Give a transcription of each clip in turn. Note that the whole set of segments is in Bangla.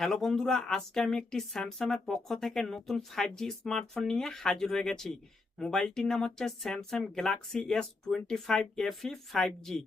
হ্যালো বন্ধুরা, আজকে আমি একটি স্যামসাং এর পক্ষ থেকে নতুন ফাইভ জি স্মার্টফোন নিয়ে হাজির হয়ে গেছি। মোবাইলটির নাম হচ্ছে Samsung Galaxy S twenty five FE five G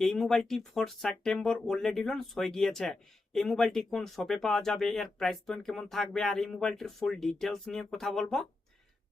এই মোবাইলটি ফোর সেপ্টেম্বর অলরেডি লঞ্চ হয়ে গিয়েছে। এই মোবাইলটি কোন শপে পাওয়া যাবে, এর প্রাইস পয়েন্ট কেমন থাকবে, আর এই মোবাইলটির ফুল ডিটেলস নিয়ে কথা বলব।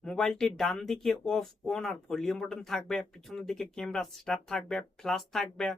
মোবাইলটির ডান দিকে অফ অন আর ভলিউম বটন থাকবে, পিছনের দিকে ক্যামেরা সেটআপ থাকবে ফ্ল্যাশ থাকবে,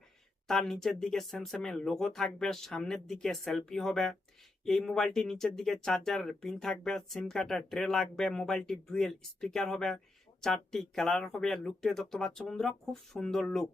তার নিচের দিকে স্যামসাং এর লোগো থাকবে, সামনের দিকে সেলফি হবে। এই মোবাইলটি নিচের দিকে চার্জারের পিন থাকবে সিম কার্ডের ট্রে লাগবে, মোবাইলটি ডুয়েল স্পিকার হবে, চারটি কালার হবে লুকটি দেখতে পাচ্ছ বন্ধুরা, খুব সুন্দর লুক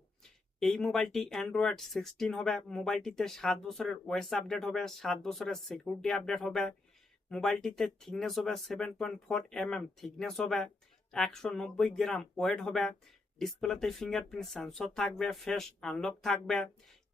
এই মোবাইলটি অ্যান্ড্রয়েড সিক্সটিন হবে, মোবাইলটিতে সাত বছরের ওয়েস আপডেট হবে, সাত বছরের সিকিউরিটি আপডেট হবে, মোবাইলটিতে থিকনেস হবে seven point four M M thickness হবে, একশো নব্বই গ্রাম ওয়েট হবে ডিসপ্লেতে ফিঙ্গারপ্রিন্ট সেন্সর থাকবে ফেস আনলক থাকবে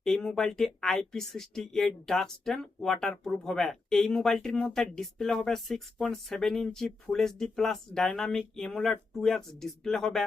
এই মোবাইলটি IP sixty eight dust and waterproof হবে। এই মোবাইলটির মধ্যে ডিসপ্লে হবে six point seven inch full HD plus dynamic AMOLED two X display হবে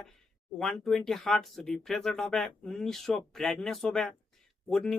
ওয়ান টোয়েন্টি হার্টস রিফ্রেশ হবে, উনিশশো ব্রাইটনেস হবে।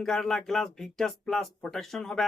Gorilla glass Victus plus protection হবে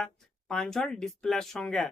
পাঁচল ডিসপ্লের সঙ্গে।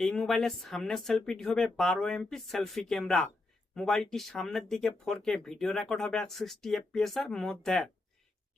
এই মোবাইলের সামনের সেলফিটি হবে বারো এমপি সেলফি ক্যামেরা মোবাইলটি সামনের দিকে ফোর কে ভিডিও রেকর্ড হবে সিক্সটি এফপিএস এর মধ্যে।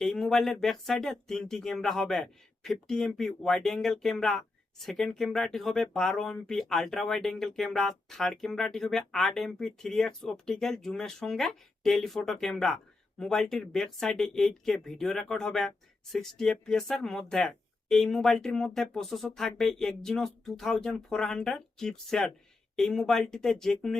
এই মোবাইলের ব্যাক সাইডে তিনটি ক্যামেরা হবে। Fifty MP wide angle camera second ক্যামেরাটি হবে বারো MP ultra wide angle camera third ক্যামেরাটি হবে আট এমপি থ্রি এক্স অপটিক্যাল জুমের সঙ্গে টেলিফোটো ক্যামেরা মোবাইলটির ব্যাক সাইডে এইট কে ভিডিও রেকর্ড হবে সিক্সটি এফপিএস এর মধ্যে। এই মোবাইলটির মধ্যে প্রসেসর থাকবে Exynos two thousand four hundred chipset এই মোবাইলটিতে যে কোনো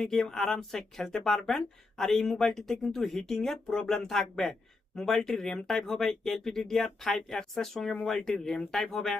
গেম আরামসে খেলতে পারবেন। আর এই মোবাইলটিতে কিন্তু হিটিংয়ের প্রবলেম থাকবে। মোবাইলটির র্যাম টাইপ হবে এলপিডিডিআর ফাইভ এক্সের সঙ্গে মোবাইলটির র্যাম টাইপ হবে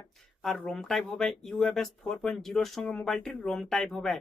আর রোম টাইপ হবে ইউএফএস ফোর পয়েন্ট জিরোর সঙ্গে মোবাইলটির রোম টাইপ হবে।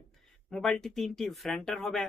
মোবাইলটি তিনটি ভ্যারেন্টের হবে,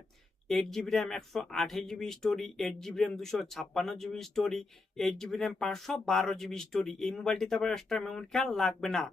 এইট জিবি র্যাম একশো আঠাশ GB storage, eight GB RAM দুশো ছাপ্পান্ন GB storage, eight GB RAM পাঁচশো বারো জিবি স্টোরি। এই মোবাইলটিতে আবার এক্সট্রা মেমোরি কার্ড লাগবে না।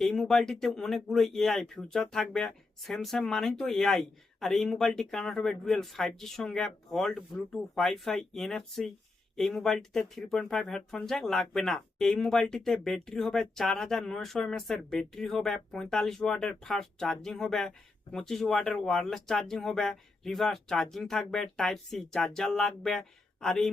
এই মোবাইলটিতে অনেকগুলো এআই ফিউচার থাকবে স্যামসাং মানেই তো এআই আর এই মোবাইলটি কানেক্ট হবে ডুয়েল ফাইভ জির সঙ্গে ভল্ট ব্লুটুথ ওয়াইফাই এনএফসি এই মোবাইলটিতে three point five headphone jack লাগবে না। এই মোবাইলটিতে ব্যাটারি হবে চার হাজার নয়শো এমএস এর, ব্যাটারি হবে পঁয়তাল্লিশ ওয়ার্ডের ফাস্ট চার্জিং হবে, পঁচিশ ওয়ার্ডের ওয়ারলেস চার্জিং হবে রিভার্স চার্জিং থাকবে টাইপ সি চার্জার লাগবে, আর এই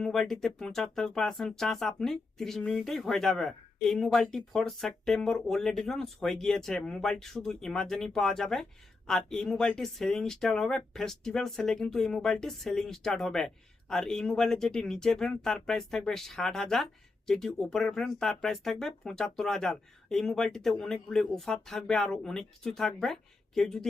মোবাইলটিতে পঁচাত্তর পার্সেন্ট চার্জ আপনি তিরিশ মিনিটেই হয়ে যাবে। এই মোবাইলটি ফোর সেপ্টেম্বর অলরেডি লঞ্চ হয়ে গিয়েছে। মোবাইলটি শুধু ইমার্জেন্সি পাওয়া যাবে। আর এই মোবাইলটি সেলিং স্টার্ট হবে। ফেস্টিভ্যাল সেলে কিন্তু এই মোবাইলটি সেলিং স্টার্ট হবে। আর এই মোবাইলের যেটি নিচের ফ্রেন্ড তার প্রাইস থাকবে ষাট হাজার। যেটি ওপরের ফ্রেন্ড তার প্রাইস থাকবে পঁচাত্তর হাজার। এই মোবাইলটিতে অনেকগুলি অফার থাকবে আরও অনেক কিছু থাকবে। কেউ যদি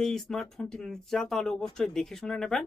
এই স্মার্টফোনটি নিতে চাও, তাহলে অবশ্যই দেখে শুনে নেবেন।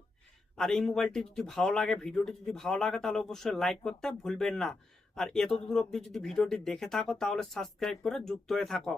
আর এই মোবাইলটি যদি ভালো লাগে, ভিডিওটি যদি ভালো লাগে, তাহলে অবশ্যই লাইক করতে ভুলবেন না। আর এত দূর অব্দি যদি ভিডিওটি দেখে থাকো তাহলে সাবস্ক্রাইব করে যুক্ত হয়ে থাকো।